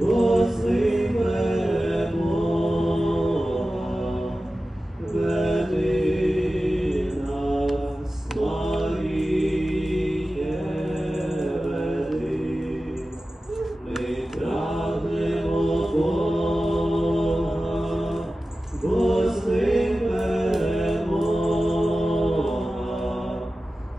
Господи, перемога,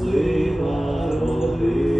щаслива родина,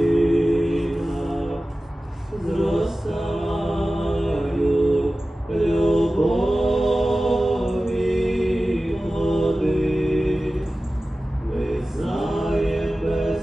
зростаю любові води, ми знаємо без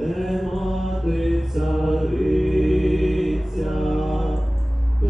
де мати цариця,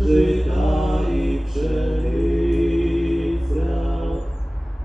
жита і пшениця,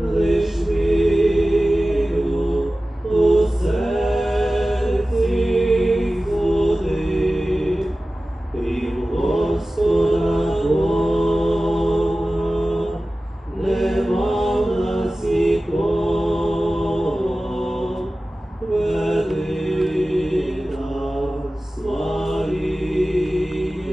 лиш мій.